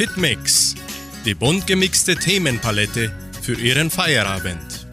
Hitmix, die bunt gemixte Themenpalette für Ihren Feierabend.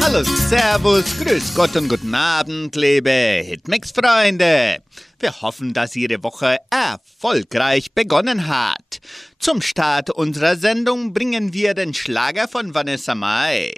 Hallo, Servus, Grüß Gott und guten Abend, liebe Hitmix-Freunde. Wir hoffen, dass Ihre Woche erfolgreich begonnen hat. Zum Start unserer Sendung bringen wir den Schlager von Vanessa Mai.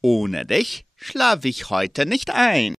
Ohne dich schlaf ich heute nicht ein.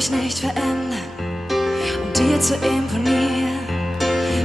Mich nicht verändern, um dir zu imponieren.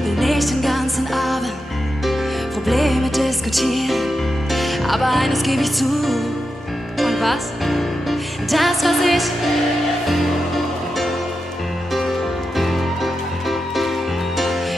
Will nicht den ganzen Abend Probleme diskutieren. Aber eines gebe ich zu. Und was? Das, was ich.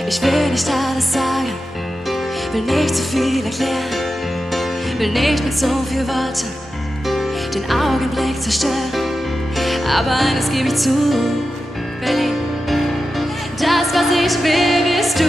Ich will nicht alles sagen, will nicht zu viel erklären, will nicht mit so viel Worten den Augenblick zerstören. Aber eines gebe ich zu, Benny. Das, was ich will, bist du.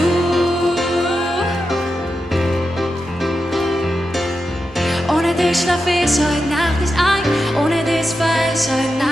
Ohne dich schlaf ich heute Nacht nicht ein. Ohne dich fahr ich heute Nacht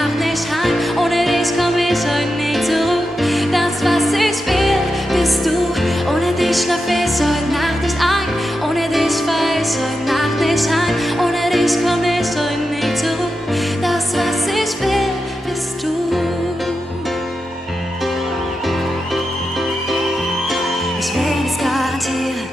Nichts garantieren,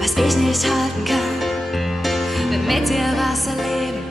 was ich nicht halten kann. Will mit dir was erleben,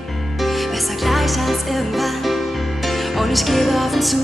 besser gleich als irgendwann. Und ich gebe offen zu.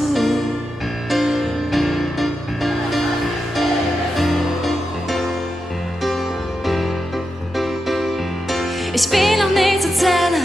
Ich will noch nicht erzählen,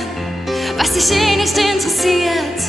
was dich eh nicht interessiert.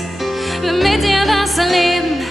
Will mit dir was erleben,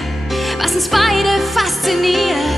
was uns beide fasziniert.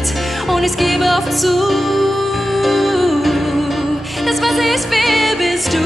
Und ich gebe offen zu, das, was ich will, bist du.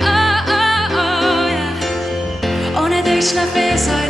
Oh, oh, oh, ja. Ohne dich schlaf ich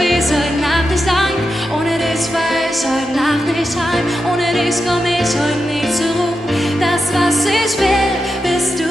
Ich heute Nacht nicht ein. Ohne dich fahr ich heute Nacht nicht heim. Ohne dich komm ich heute nicht zur Ruhe. Das, was ich will, bist du.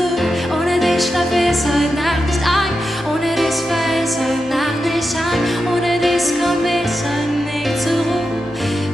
Ohne dich schlaf ich heute Nacht nicht ein. Ohne dich fahr ich heute Nacht nicht heim. Ohne dich komm ich heute nicht zur Ruhe.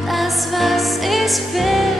Das, was ich will,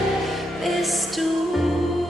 bist du.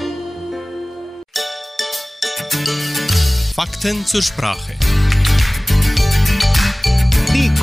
Fakten zur Sprache.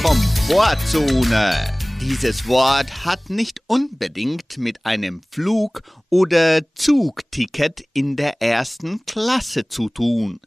Komfortzone. Dieses Wort hat nicht unbedingt mit einem Flug- oder Zugticket in der ersten Klasse zu tun,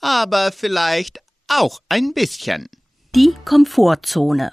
aber vielleicht auch ein bisschen. Die Komfortzone.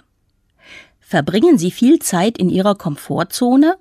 Verbringen Sie viel Zeit in Ihrer Komfortzone?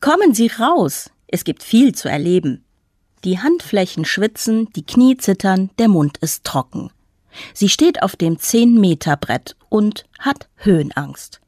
Kommen Sie raus, es gibt viel zu erleben. Die Handflächen schwitzen, die Knie zittern, der Mund ist trocken. Sie steht auf dem 10-Meter-Brett und hat Höhenangst.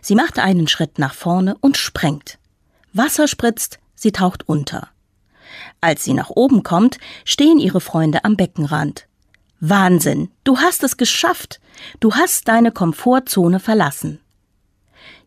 Sie macht einen Schritt nach vorne und sprengt. Wasser spritzt, sie taucht unter. Als sie nach oben kommt, stehen ihre Freunde am Beckenrand. Wahnsinn, du hast es geschafft. Du hast deine Komfortzone verlassen.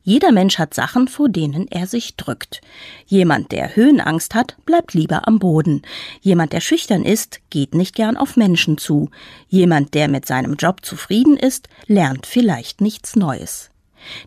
Jeder Mensch hat Sachen, vor denen er sich drückt. Jemand, der Höhenangst hat, bleibt lieber am Boden. Jemand, der schüchtern ist, geht nicht gern auf Menschen zu. Jemand, der mit seinem Job zufrieden ist, lernt vielleicht nichts Neues.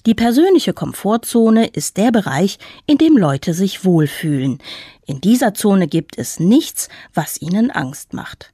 Die persönliche Komfortzone ist der Bereich, in dem Leute sich wohlfühlen. In dieser Zone gibt es nichts, was ihnen Angst macht.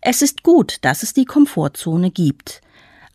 Es ist gut, dass es die Komfortzone gibt.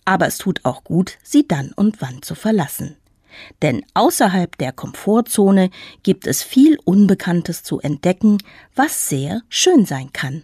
Aber es tut auch gut, sie dann und wann zu verlassen. Denn außerhalb der Komfortzone gibt es viel Unbekanntes zu entdecken, was sehr schön sein kann.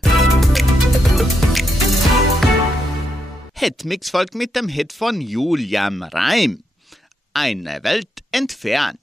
Hitmix folgt mit dem Hit von Julian Reim. Eine Welt entfernt.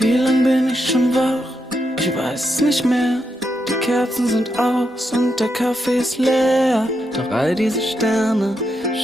Wie lang bin ich schon wach? Ich weiß es nicht mehr. Die Kerzen sind aus und der Kaffee ist leer. Doch all diese Sterne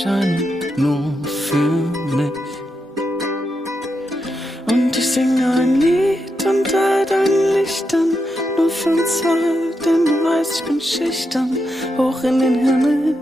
scheinen nur für mich. Und ich singe ein Lied unter all deinen Lichtern, nur für uns zwei, denn du weißt, ich bin schüchtern, hoch in den Himmel,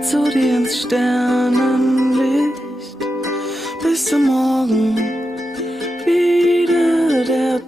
zu dir ins Sternenlicht, bis zum Morgen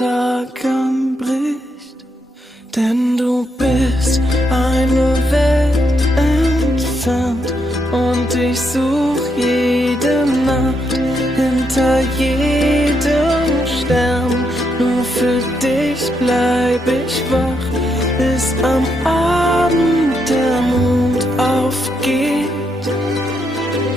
Tag anbricht, denn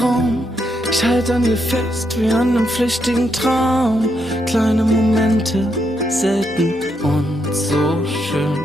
Raum. Ich halte an dir fest wie an einem flüchtigen Traum. Kleine Momente, selten und so schön.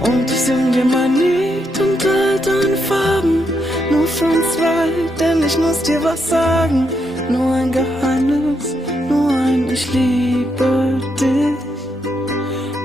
Und ich sing dir mein Lied und all deine Farben. Nur für uns zwei, denn ich muss dir was sagen. Nur ein Geheimnis, nur ein Ich liebe dich.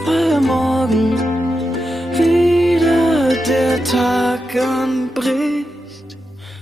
Weil morgen wieder der Tag.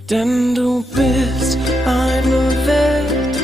Denn du bist eine Welt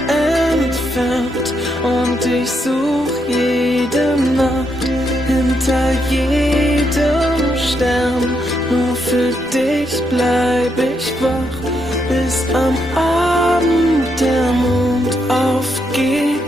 entfernt und ich such jede Nacht hinter jedem Stern. Nur für dich bleib ich wach, bis am Abend der Mond aufgeht.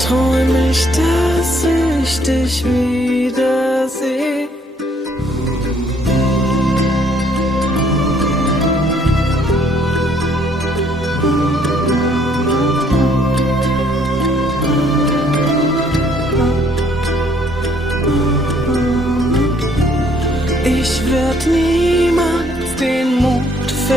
Träum ich, dass ich dich wiedersehe.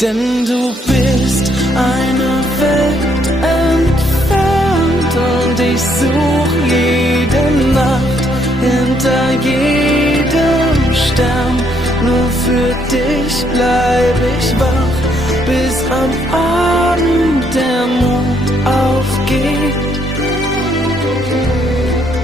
Denn du bist eine Welt entfernt und ich such jede Nacht hinter jedem Stern. Nur für dich bleib ich wach, bis am Abend der Mond aufgeht.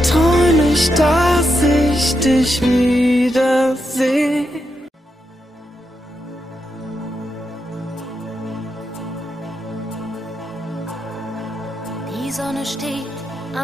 Träum ich, dass ich dich wiedersehe.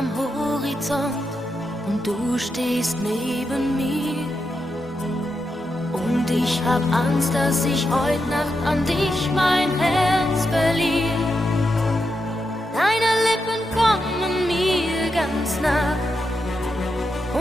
Am Horizont und du stehst neben mir. Und ich hab Angst, dass ich heut Nacht an dich mein Herz verliere. Deine Lippen kommen mir ganz nah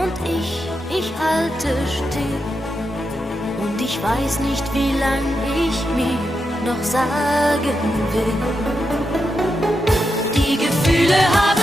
und ich, ich halte still. Und ich weiß nicht, wie lang ich mir noch sagen will. Die Gefühle haben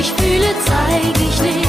ich fühle, zeig ich nicht.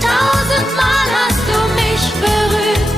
Tausendmal hast du mich berührt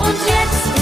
und jetzt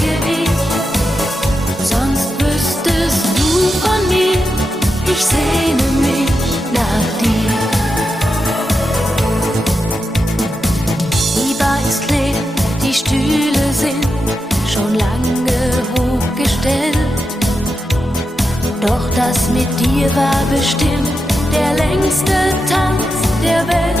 beste Tanz der Welt.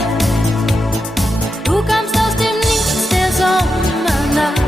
Du kamst aus dem Nichts der Sommernacht.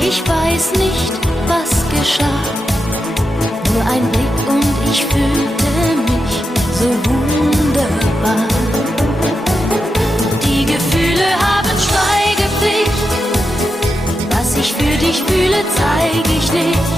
Ich weiß nicht, was geschah. Nur ein Blick und ich fühlte mich so wunderbar. Die Gefühle haben Schweigepflicht. Was ich für dich fühle, zeig ich nicht.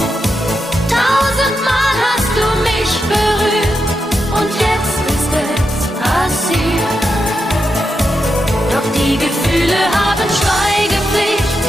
Gefühle haben Schweigepflicht.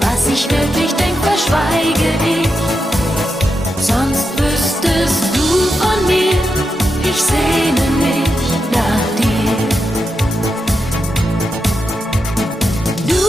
Was ich wirklich denk, verschweige ich. Sonst wüsstest du von mir, ich sehne mich nach dir. Du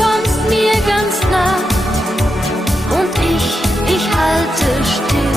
kommst mir ganz nah und ich, ich halte still.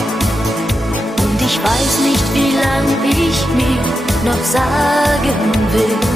Und ich weiß nicht, wie lang ich mir noch sagen will.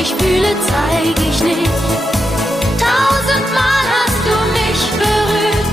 Ich fühle, zeig ich nicht. Tausendmal hast du mich berührt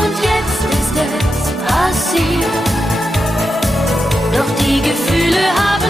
und jetzt ist es passiert. Doch die Gefühle haben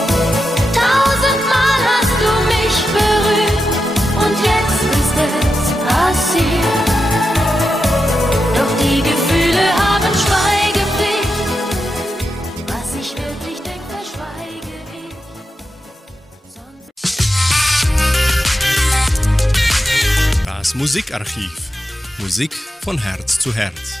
Musikarchiv. Musik von Herz zu Herz.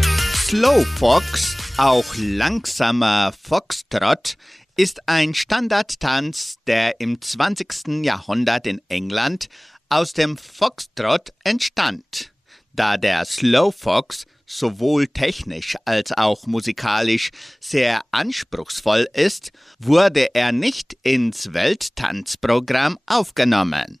Slowfox, auch langsamer Foxtrot, ist ein Standardtanz, der im 20. Jahrhundert in England aus dem Foxtrot entstand. Da der Slowfox sowohl technisch als auch musikalisch sehr anspruchsvoll ist, wurde er nicht ins Welttanzprogramm aufgenommen.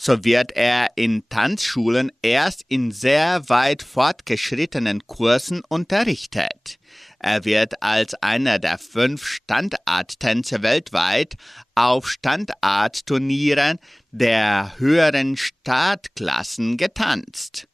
So wird er in Tanzschulen erst in sehr weit fortgeschrittenen Kursen unterrichtet. Er wird als einer der fünf Standardtänze weltweit auf Standardturnieren der höheren Startklassen getanzt.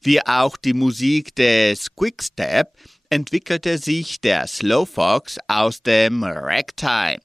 Wie auch die Musik des Quickstep entwickelte sich der Slowfox aus dem Ragtime.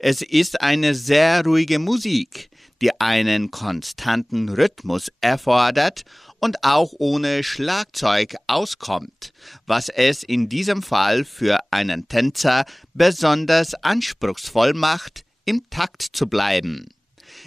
Es ist eine sehr ruhige Musik, die einen konstanten Rhythmus erfordert und auch ohne Schlagzeug auskommt, was es in diesem Fall für einen Tänzer besonders anspruchsvoll macht, im Takt zu bleiben.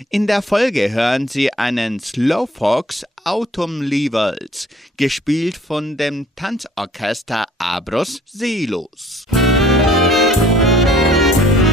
In der Folge hören Sie einen Slowfox Autumn Levels, gespielt von dem Tanzorchester Abros Silos.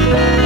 Thank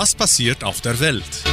Was passiert auf der Welt?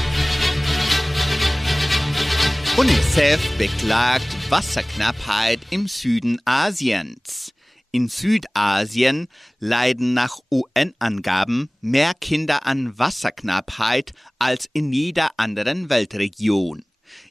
UNICEF beklagt Wasserknappheit im Süden Asiens. In Südasien leiden nach UN-Angaben mehr Kinder an Wasserknappheit als in jeder anderen Weltregion.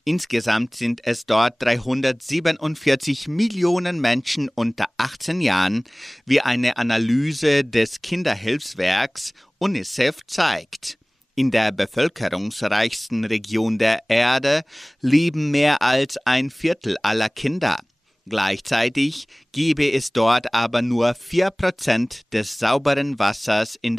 Insgesamt sind es dort 347 Millionen Menschen unter 18 Jahren, wie eine Analyse des Kinderhilfswerks UNICEF zeigt. In der bevölkerungsreichsten Region der Erde leben mehr als ein Viertel aller Kinder. Gleichzeitig gebe es dort aber nur 4% des sauberen Wassers in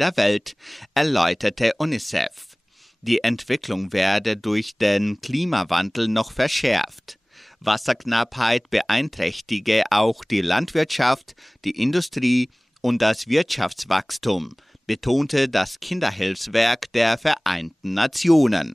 der Welt, erläuterte UNICEF. Die Entwicklung werde durch den Klimawandel noch verschärft. Wasserknappheit beeinträchtige auch die Landwirtschaft, die Industrie und das Wirtschaftswachstum, betonte das Kinderhilfswerk der Vereinten Nationen.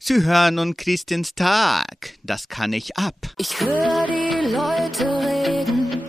Sie hören nun Christins Tag. Das kann ich ab. Ich höre die Leute reden,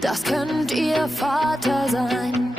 das könnt ihr Vater sein.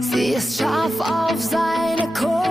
Sie ist scharf auf seine Kohle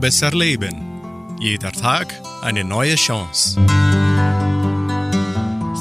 besser leben. Jeder Tag eine neue Chance.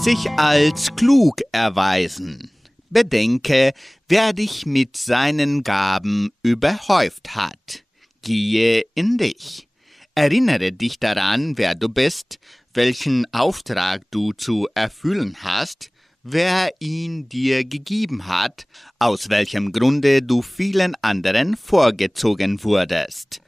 sich als klug erweisen. Bedenke, wer dich mit seinen Gaben überhäuft hat. Gehe in dich. Erinnere dich daran, wer du bist, welchen Auftrag du zu erfüllen hast, wer ihn dir gegeben hat, aus welchem Grunde du vielen anderen vorgezogen wurdest.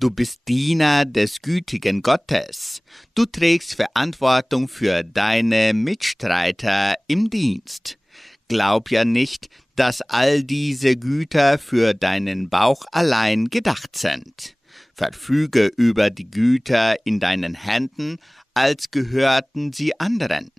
Du bist Diener des gütigen Gottes. Du trägst Verantwortung für deine Mitstreiter im Dienst. Glaub ja nicht, dass all diese Güter für deinen Bauch allein gedacht sind. Verfüge über die Güter in deinen Händen, als gehörten sie anderen.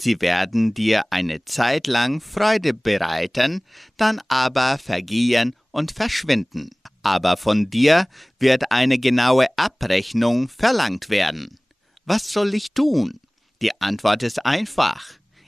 Sie werden dir eine Zeit lang Freude bereiten, dann aber vergehen und verschwinden. Aber von dir wird eine genaue Abrechnung verlangt werden. Was soll ich tun? Die Antwort ist einfach.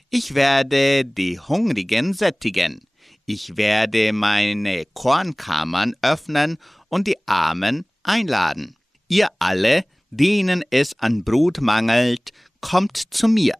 Ich werde die Hungrigen sättigen. Ich werde meine Kornkammern öffnen und die Armen einladen. Ihr alle, denen es an Brot mangelt, kommt zu mir.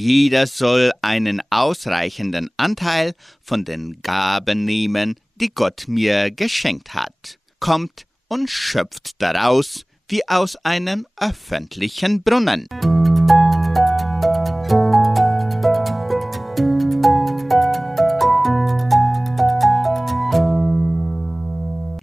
Jeder soll einen ausreichenden Anteil von den Gaben nehmen, die Gott mir geschenkt hat. Kommt und schöpft daraus wie aus einem öffentlichen Brunnen.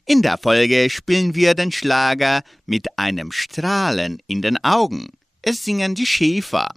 In der Folge spielen wir den Schlager mit einem Strahlen in den Augen. Es singen die Schäfer.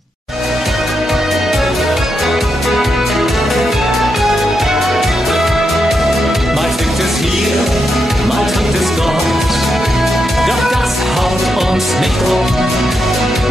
Nicht um.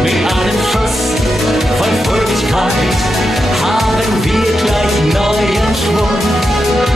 Mit einem Schuss von Fröhlichkeit haben wir gleich neuen Schwung.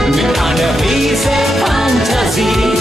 Mit einer riesen Fantasie,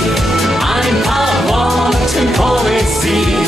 ein paar Worten Poesie.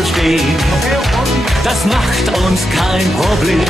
Früh aufzustehen, das macht uns kein Problem.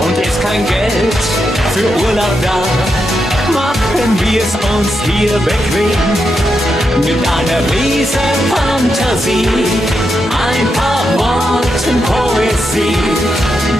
Und ist kein Geld für Urlaub da, machen wir es uns hier bequem. Mit einer riesen Fantasie, ein paar Worten Poesie,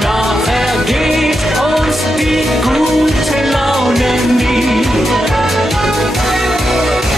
da vergeht uns die gute Laune nie.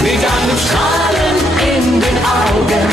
Mit einem Strahlen in den Augen,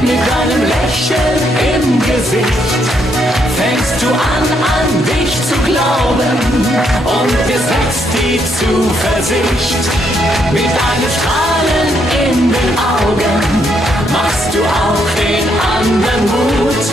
mit einem Lächeln im Gesicht, fängst du an, an dich zu glauben und wächst die Zuversicht. Mit einem Strahlen in den Augen machst du auch den anderen Mut.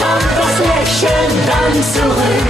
Kommt das Lächeln dann zurück,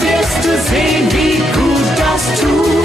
wirst du sehen, wie gut das tut.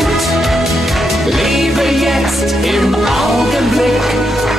Lebe jetzt im Augenblick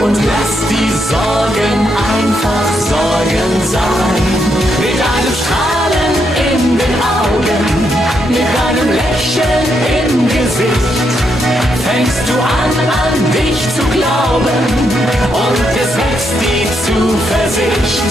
und lass die Sorgen einfach Sorgen sein. Mit einem Strahlen in den Augen, mit einem Lächeln im Gesicht, fängst du an, an dich zu glauben und es wächst die Zuversicht.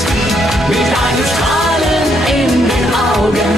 Mit einem Strahlen in den Augen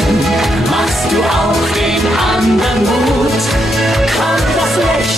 machst du auch den anderen Mut.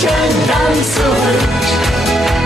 Lächeln dann zurück,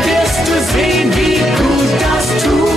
wirst du sehen, wie gut das tut.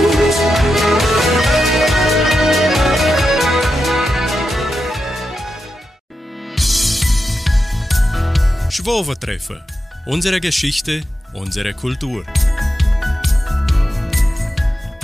Schwovertreffer. Unsere Geschichte, unsere Kultur.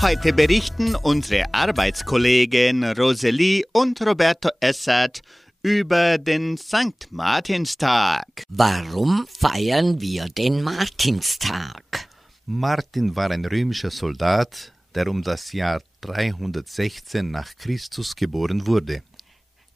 Heute berichten unsere Arbeitskollegen Rosalie und Roberto Essert über den St. Martinstag. Warum feiern wir den Martinstag? Martin war ein römischer Soldat, der um das Jahr 316 nach Christus geboren wurde.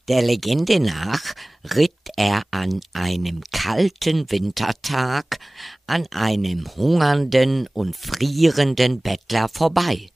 Der Legende nach ritt er an einem kalten Wintertag an einem hungernden und frierenden Bettler vorbei.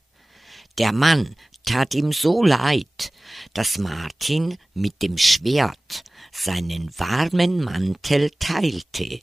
Der Mann tat ihm so leid, dass Martin mit dem Schwert seinen warmen Mantel teilte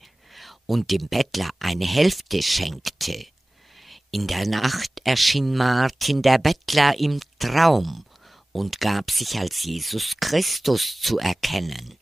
und dem Bettler eine Hälfte schenkte. In der Nacht erschien Martin der Bettler im Traum und gab sich als Jesus Christus zu erkennen.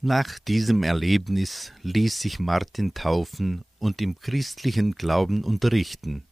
Nach diesem Erlebnis ließ sich Martin taufen und im christlichen Glauben unterrichten.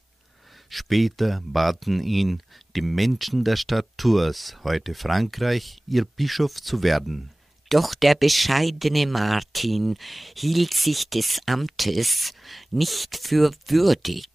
Später baten ihn die Menschen der Stadt Tours, heute Frankreich, ihr Bischof zu werden. Doch der bescheidene Martin hielt sich des Amtes nicht für würdig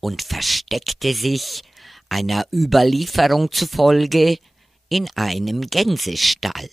und versteckte sich, einer Überlieferung zufolge, in einem Gänsestall.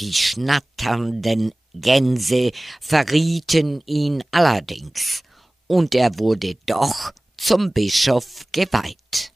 Die schnatternden Gänse verrieten ihn allerdings, und er wurde doch zum Bischof geweiht.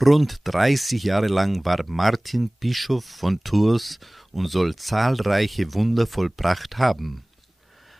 Rund 30 Jahre lang war Martin Bischof von Tours und soll zahlreiche Wunder vollbracht haben.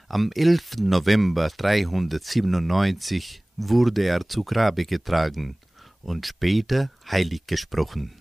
Am 11. November 397 wurde er zu Grabe getragen und später heilig gesprochen.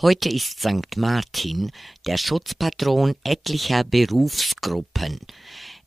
Heute ist St. Martin der Schutzpatron etlicher Berufsgruppen,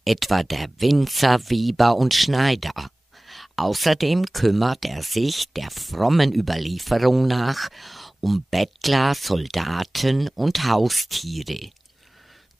etwa der Winzer, Weber und Schneider. Außerdem kümmert er sich der frommen Überlieferung nach um Bettler, Soldaten und Haustiere.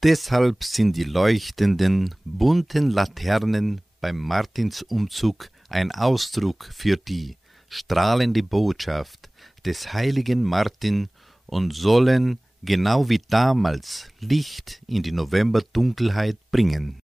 Deshalb sind die leuchtenden, bunten Laternen beim Martinsumzug ein Ausdruck für die strahlende Botschaft des heiligen Martin und sollen, genau wie damals, Licht in die Novemberdunkelheit bringen.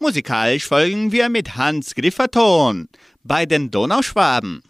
Musikalisch folgen wir mit Hans Grifferton bei den Donauschwaben.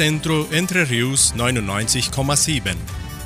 Unicentro Entre Rius 99,7.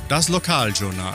Das Lokaljournal.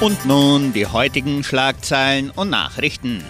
Und nun die heutigen Schlagzeilen und Nachrichten.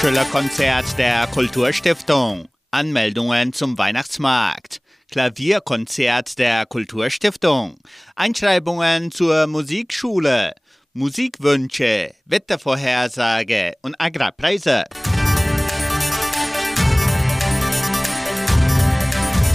Schülerkonzert der Kulturstiftung. Anmeldungen zum Weihnachtsmarkt. Klavierkonzert der Kulturstiftung. Einschreibungen zur Musikschule. Musikwünsche, Wettervorhersage und Agrarpreise.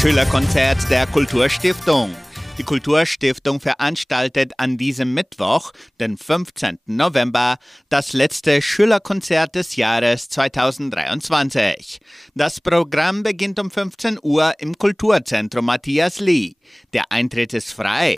Schülerkonzert der Kulturstiftung. Die Kulturstiftung veranstaltet an diesem Mittwoch, den 15. November, das letzte Schülerkonzert des Jahres 2023. Das Programm beginnt um 15 Uhr im Kulturzentrum Matthias Lee. Der Eintritt ist frei.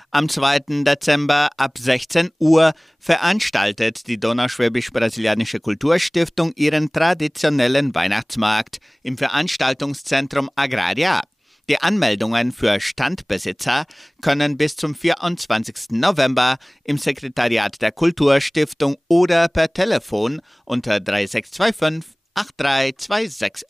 Am 2. Dezember ab 16 Uhr veranstaltet die Donauschwäbisch-Brasilianische Kulturstiftung ihren traditionellen Weihnachtsmarkt im Veranstaltungszentrum Agraria. Die Anmeldungen für Standbesitzer können bis zum 24. November im Sekretariat der Kulturstiftung oder per Telefon unter 3625 8326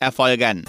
erfolgen.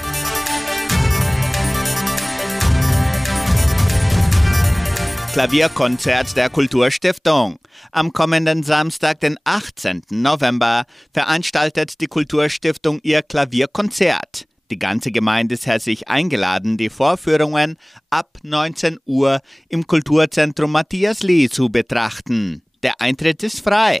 Klavierkonzert der Kulturstiftung. Am kommenden Samstag, den 18. November, veranstaltet die Kulturstiftung ihr Klavierkonzert. Die ganze Gemeinde ist herzlich eingeladen, die Vorführungen ab 19 Uhr im Kulturzentrum Matthias Lee zu betrachten. Der Eintritt ist frei.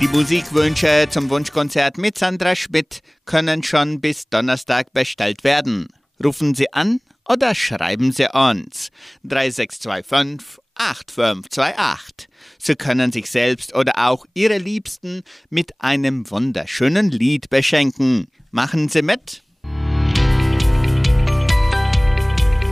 Die Musikwünsche zum Wunschkonzert mit Sandra Schmidt können schon bis Donnerstag bestellt werden. Rufen Sie an oder schreiben Sie uns 3625 8528. Sie können sich selbst oder auch Ihre Liebsten mit einem wunderschönen Lied beschenken. Machen Sie mit!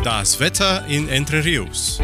Das Wetter in Entre Rios.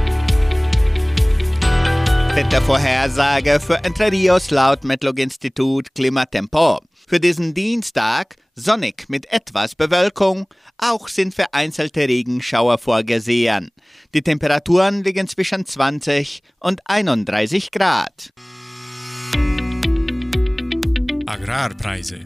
Wettervorhersage für Entre Rios laut Metlog-Institut Klimatempo. Für diesen Dienstag sonnig mit etwas Bewölkung, auch sind vereinzelte Regenschauer vorgesehen. Die Temperaturen liegen zwischen 20 und 31 Grad. Agrarpreise.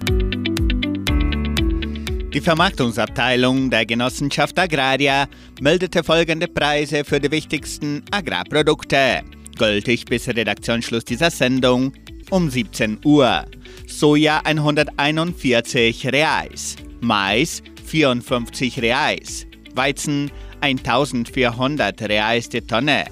Die Vermarktungsabteilung der Genossenschaft Agraria meldete folgende Preise für die wichtigsten Agrarprodukte. Gültig bis Redaktionsschluss dieser Sendung um 17 Uhr. Soja 141 Reais, Mais 54 Reais, Weizen 1400 Reais die Tonne.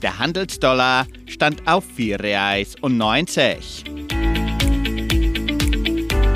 Der Handelsdollar stand auf 4 Reais und 90.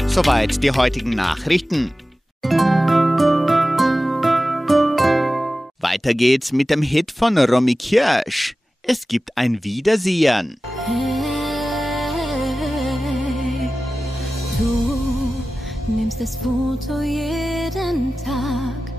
Soweit die heutigen Nachrichten. Weiter geht's mit dem Hit von Romy Kirsch. Es gibt ein Wiedersehen. Hey, das Foto jeden Tag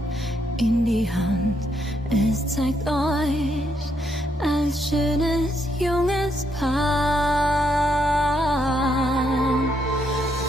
in die Hand. Es zeigt euch als schönes junges Paar.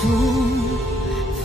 Du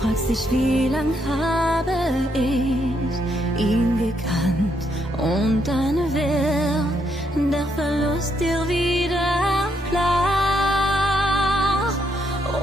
fragst dich, wie lang habe ich ihn gekannt? Und dann wird der Verlust dir wieder klar.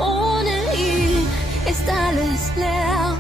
Ihn ist alles leer.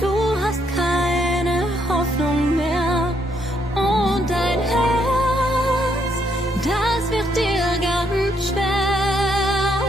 Du hast keine Hoffnung mehr. Und dein Herz, das wird dir ganz schwer.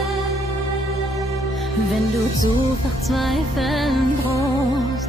Wenn du zu verzweifeln drohst,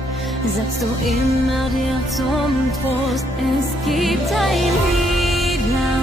sagst du immer dir zum Trost, es gibt ein Wiedersehen.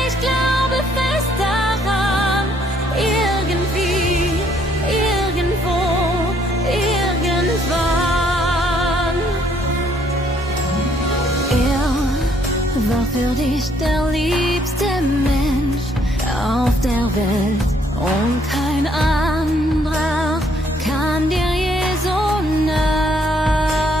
Welt und kein anderer kann dir je so nah.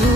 Du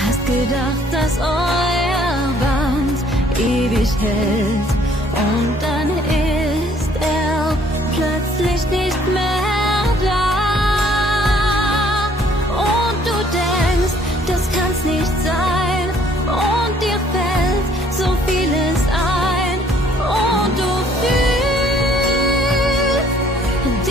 hast gedacht, dass euer Band ewig hält.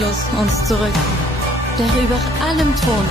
gottlos uns zurück, der über allem thront.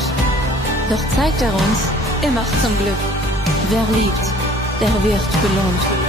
Doch zeigt er uns, er macht zum Glück. Wer liebt, der wird belohnt.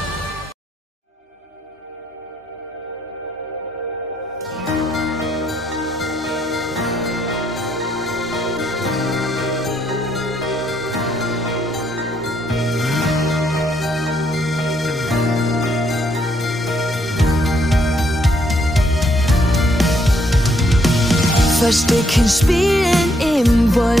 Mücken spielen im Wald.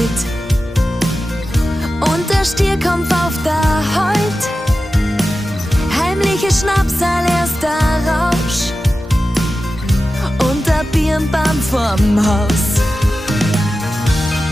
Und der Stierkampf auf der Holt. Heimliche Schnaps, allererster Rausch. Und der Birnbaum vorm Haus.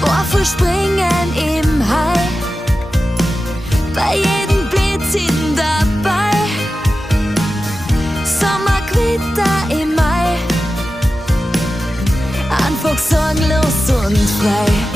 Orfel springen im Hai. Bei jedem und frei.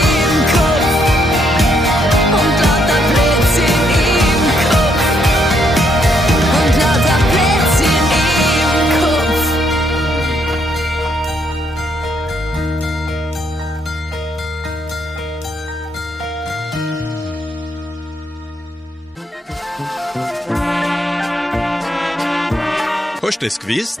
Hast du es gewusst?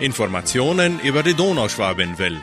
Informationen über die Donauschwabenwelle.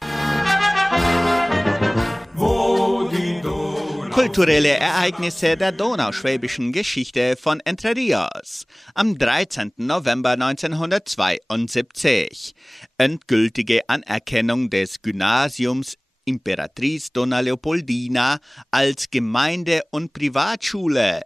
Kulturelle Ereignisse der donauschwäbischen Geschichte von Entre Rios. Am 13. November 1972. Endgültige Anerkennung des Gymnasiums Imperatriz Donna Leopoldina als Gemeinde- und Privatschule.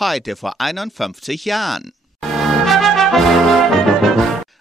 Heute vor 51 Jahren.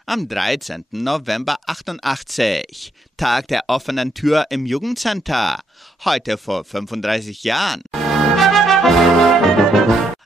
Am 13. November 88, Tag der offenen Tür im Jugendcenter. Heute vor 35 Jahren.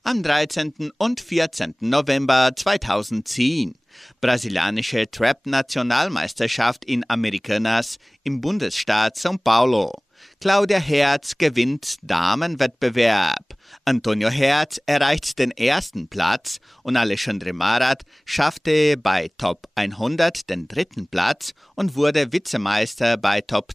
Am 13. und 14. November 2010, brasilianische Trap-Nationalmeisterschaft in Americanas im Bundesstaat São Paulo. Claudia Herz gewinnt Damenwettbewerb. Antonio Herz erreicht den ersten Platz und Alexandre Marat schaffte bei Top 100 den dritten Platz und wurde Vizemeister bei Top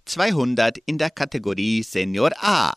200 in der Kategorie Senior A.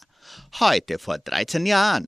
Heute vor 13 Jahren.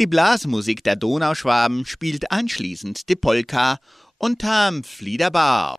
Die Blasmusik der Donauschwaben spielt anschließend die Polka unterm Fliederbau.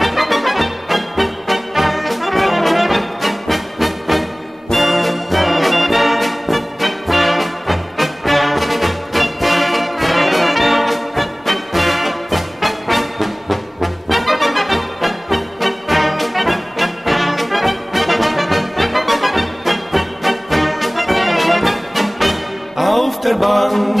Der Bank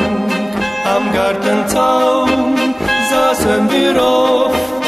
am Gartenzaun saßen wir oft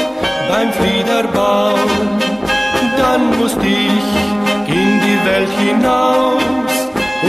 beim Fliederbau. Dann musste ich in die Welt hinaus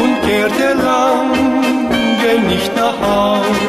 und kehrte lange nicht nach Haus.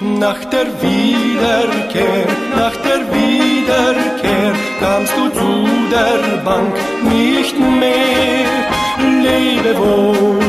Nach der Wiederkehr, nach der Wiederkehr kamst du zu der Bank nicht mehr. Lebe wohl,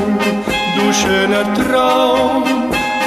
schöner Traum,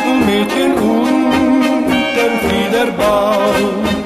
du Mädchen unterm Fliederbau.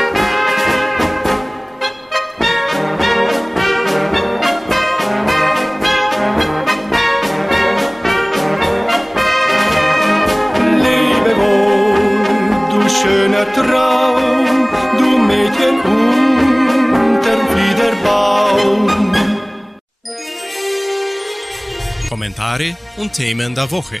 Kommentare und Themen der Woche.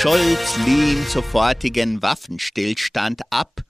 Scholz lehnt sofortigen Waffenstillstand ab.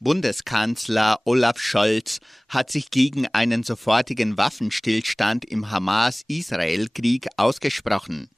Bundeskanzler Olaf Scholz hat sich gegen einen sofortigen Waffenstillstand im Hamas-Israel-Krieg ausgesprochen.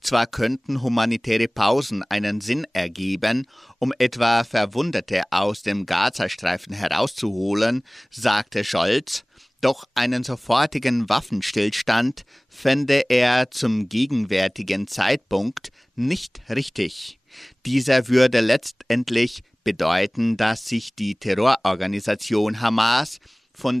Zwar könnten humanitäre Pausen einen Sinn ergeben, um etwa Verwundete aus dem Gazastreifen herauszuholen, sagte Scholz, doch einen sofortigen Waffenstillstand fände er zum gegenwärtigen Zeitpunkt nicht richtig. Dieser würde letztendlich bedeuten, dass sich die Terrororganisation Hamas von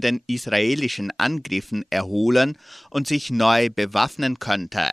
den israelischen Angriffen erholen und sich neu bewaffnen könnte.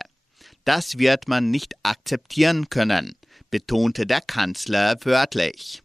Das wird man nicht akzeptieren können, betonte der Kanzler wörtlich.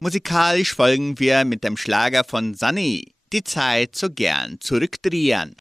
Musikalisch folgen wir mit dem Schlager von Sunny, die Zeit so gern zurückdrehen.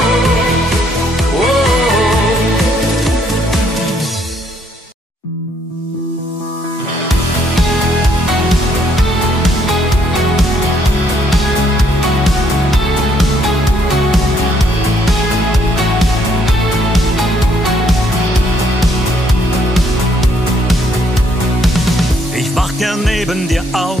Gern neben dir auf,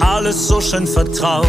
alles so schön vertraut.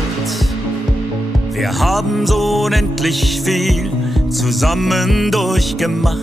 Wir haben so unendlich viel zusammen durchgemacht.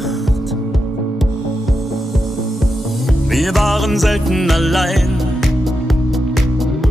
Wir waren selten allein,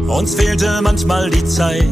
uns fehlte manchmal die Zeit.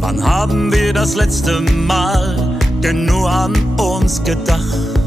Wann haben wir das letzte Mal denn nur an uns gedacht?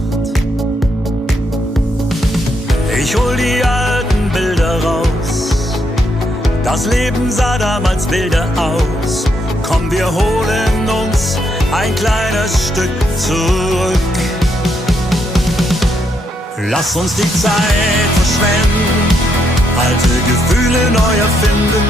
Ich hol die alten Bilder raus. Das Leben sah damals wilder aus. Komm, wir holen uns ein kleines Stück zurück. Lass uns die Zeit verschwenden, alte Gefühle neu erfinden.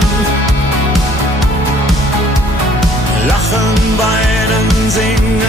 Lachen, weinen, singen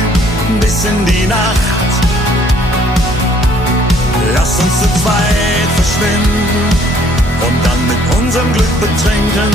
bis in die Nacht. Lass uns zu zweit verschwinden und dann mit unserem Glück betrinken.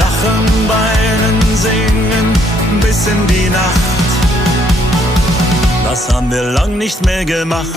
Lachen, weinen, singen bis in die Nacht. Das haben wir lang nicht mehr gemacht.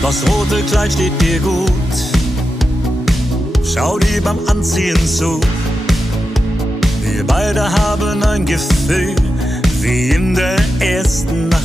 Das rote Kleid steht dir gut. Schau dir beim Anziehen zu. Wir beide haben ein Gefühl wie in der ersten Nacht.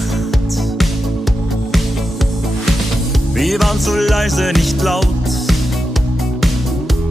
Wir waren zu leise, nicht laut.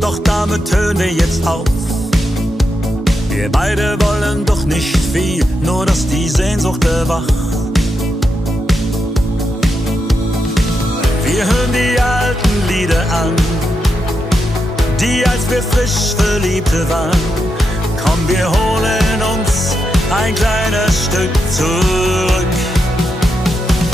Doch damit wir jetzt auf. Wir beide wollen doch nicht viel, nur dass die Sehnsucht erwacht. Wir hören die alten Lieder an, die als wir frisch Verliebte waren. Komm, wir holen ein kleines Stück zurück.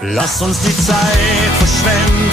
Lass uns die Zeit verschwenden,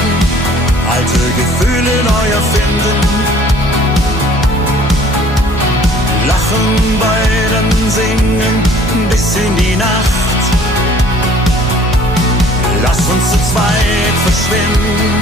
alte Gefühle neu erfinden. Lachen, weinen, singen bis in die Nacht. Lass uns zu zweit verschwinden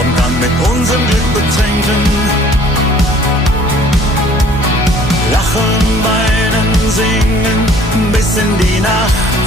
und dann mit unserem Glück betränken. Lachen, weinen, singen bis in die Nacht.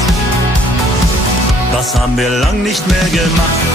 Das haben wir lang nicht mehr gemacht.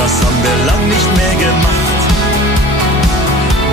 Das haben wir lang nicht mehr gemacht.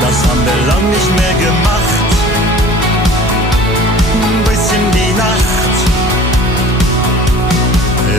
Das haben wir lang nicht mehr gemacht. Bis in die Nacht.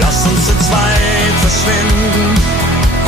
Lass uns zu zweit verschwinden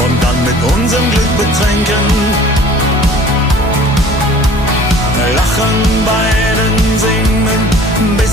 und dann mit unserem Glück betränken. Lachen, singen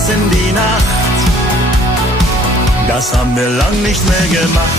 bis in die Nacht. Das haben wir lang nicht mehr gemacht.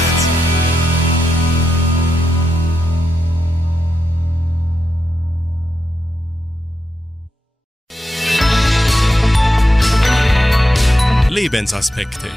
Lebensaspekte.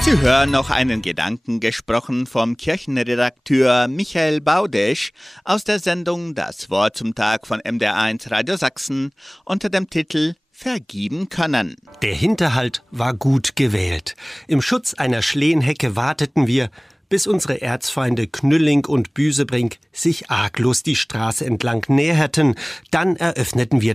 Sie hören noch einen Gedanken gesprochen vom Kirchenredakteur Michael Baudesch aus der Sendung Das Wort zum Tag von MDR1 Radio Sachsen unter dem Titel Vergeben können. Der Hinterhalt war gut gewählt. Im Schutz einer Schlehenhecke warteten wir, bis unsere Erzfeinde Knülling und Büsebrink sich arglos die Straße entlang näherten, dann eröffneten wir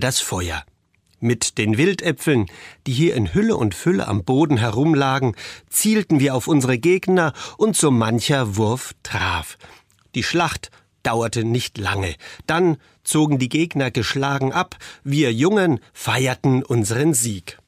das Feuer. Mit den Wildäpfeln, die hier in Hülle und Fülle am Boden herumlagen, zielten wir auf unsere Gegner und so mancher Wurf traf. Die Schlacht dauerte nicht lange. Dann zogen die Gegner geschlagen ab, wir Jungen feierten unseren Sieg.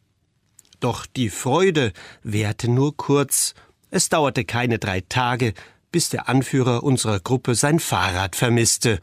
Doch die Freude währte nur kurz. Es dauerte keine drei Tage, bis der Anführer unserer Gruppe sein Fahrrad vermisste.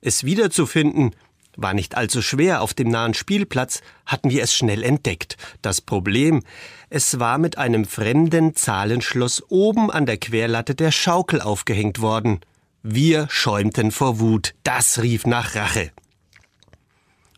Es wiederzufinden war nicht allzu schwer. Auf dem nahen Spielplatz hatten wir es schnell entdeckt. Das Problem, es war mit einem fremden Zahlenschloss oben an der Querlatte der Schaukel aufgehängt worden. Wir schäumten vor Wut. Das rief nach Rache.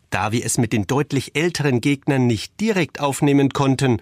Da wir es mit den deutlich älteren Gegnern nicht direkt aufnehmen konnten,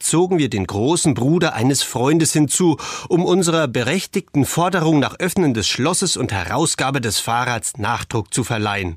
zogen wir den großen Bruder eines Freundes hinzu, um unserer berechtigten Forderung nach Öffnen des Schlosses und Herausgabe des Fahrrads Nachdruck zu verleihen.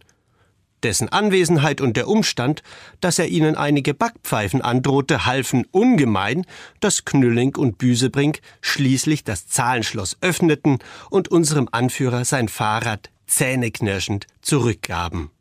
Dessen Anwesenheit und der Umstand, dass er ihnen einige Backpfeifen androhte, halfen ungemein, dass Knülling und Büsebrink schließlich das Zahlenschloss öffneten und unserem Anführer sein Fahrrad zähneknirschend zurückgaben.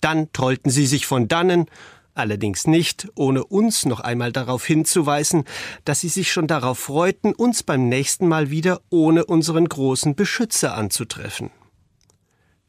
Dann trollten sie sich von dannen, allerdings nicht, ohne uns noch einmal darauf hinzuweisen, dass sie sich schon darauf freuten, uns beim nächsten Mal wieder ohne unseren großen Beschützer anzutreffen.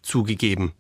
Zugegeben,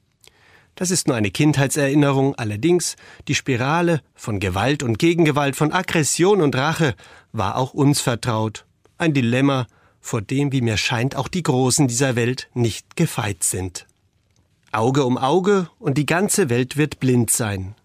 das ist nur eine Kindheitserinnerung, allerdings die Spirale von Gewalt und Gegengewalt, von Aggression und Rache war auch uns vertraut. Ein Dilemma, vor dem, wie mir scheint, auch die Großen dieser Welt nicht gefeit sind. Auge um Auge und die ganze Welt wird blind sein.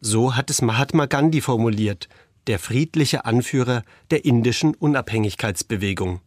So hat es Mahatma Gandhi formuliert, der friedliche Anführer der indischen Unabhängigkeitsbewegung.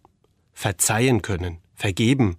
Verzeihen können, vergeben,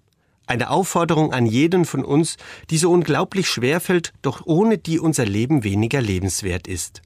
eine Aufforderung an jeden von uns, die so unglaublich schwer fällt, doch ohne die unser Leben weniger lebenswert ist.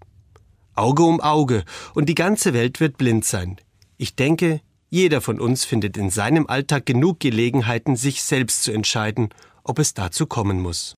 Auge um Auge und die ganze Welt wird blind sein. Ich denke, jeder von uns findet in seinem Alltag genug Gelegenheiten, sich selbst zu entscheiden, ob es dazu kommen muss.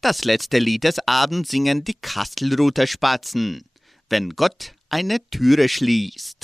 Das letzte Lied des Abends singen die Kastelruther Spatzen. Wenn Gott eine Türe schließt.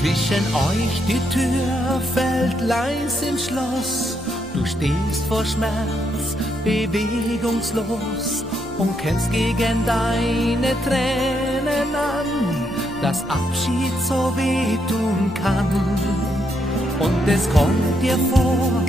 Zwischen euch die Tür fällt leis ins Schloss. Du stehst vor Schmerz, bewegungslos und kennst gegen deine Tränen an, dass Abschied so wehtun kann. Und es kommt dir vor,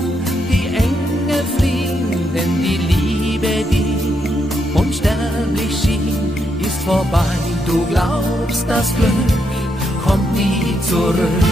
die Engel fliehen, denn die Liebe, die unsterblich schien, ist vorbei. Du glaubst, das Glück kommt nie zurück.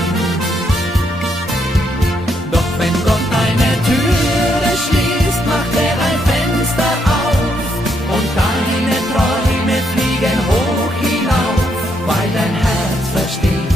Doch wenn Gott eine Türe schließt, macht er ein Fenster auf und deine Träume fliegen hoch hinauf, weil dein Herz versteht,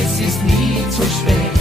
es ist nie zu spät,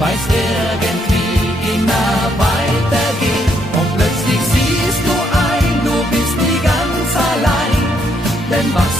weil es irgendwie immer weitergeht und plötzlich siehst du ein, du bist nie ganz allein, denn was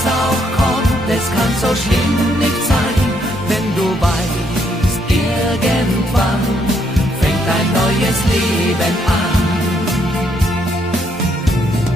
Leben an.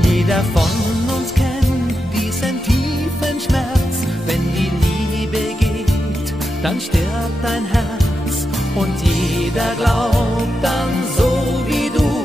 Jeder von uns kennt diesen tiefen Schmerz, wenn die Liebe geht, dann stirbt dein Herz und jeder glaubt dann so wie du,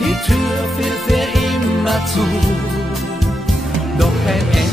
die Tür fiel für immer zu. Doch ein Ende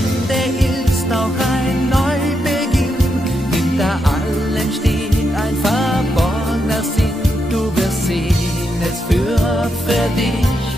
es führt für dich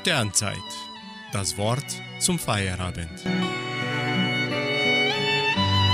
Sternzeit. Das Wort zum Feierabend.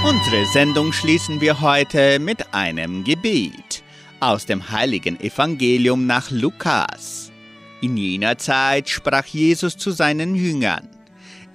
Unsere Sendung schließen wir heute mit einem Gebet aus dem heiligen Evangelium nach Lukas. In jener Zeit sprach Jesus zu seinen Jüngern,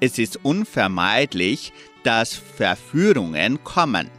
es ist unvermeidlich, dass Verführungen kommen,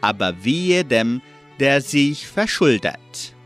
aber wehe dem, der sich verschuldet.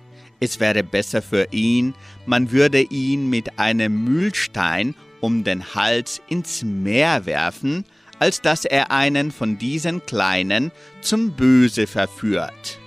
Es wäre besser für ihn, man würde ihn mit einem Mühlstein um den Hals ins Meer werfen, als dass er einen von diesen Kleinen zum Böse verführt.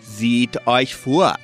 Sieht euch vor,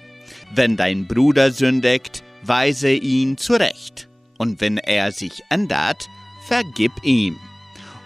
wenn dein Bruder sündigt, weise ihn zurecht, und wenn er sich ändert, vergib ihm.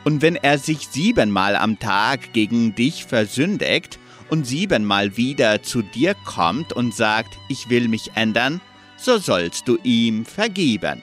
Und wenn er sich siebenmal am Tag gegen dich versündigt und siebenmal wieder zu dir kommt und sagt, ich will mich ändern, so sollst du ihm vergeben.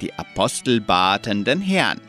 Die Apostel baten den Herrn,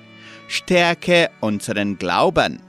stärke unseren Glauben.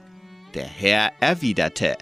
Der Herr erwiderte,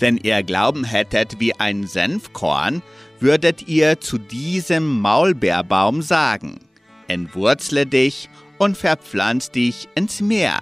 wenn ihr Glauben hättet wie ein Senfkorn, würdet ihr zu diesem Maulbeerbaum sagen, entwurzle dich und verpflanz dich ins Meer,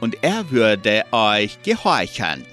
und er würde euch gehorchen.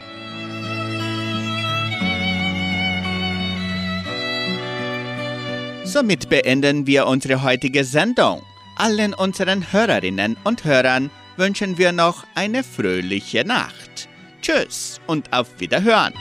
Somit beenden wir unsere heutige Sendung. Allen unseren Hörerinnen und Hörern wünschen wir noch eine fröhliche Nacht. Tschüss und auf Wiederhören.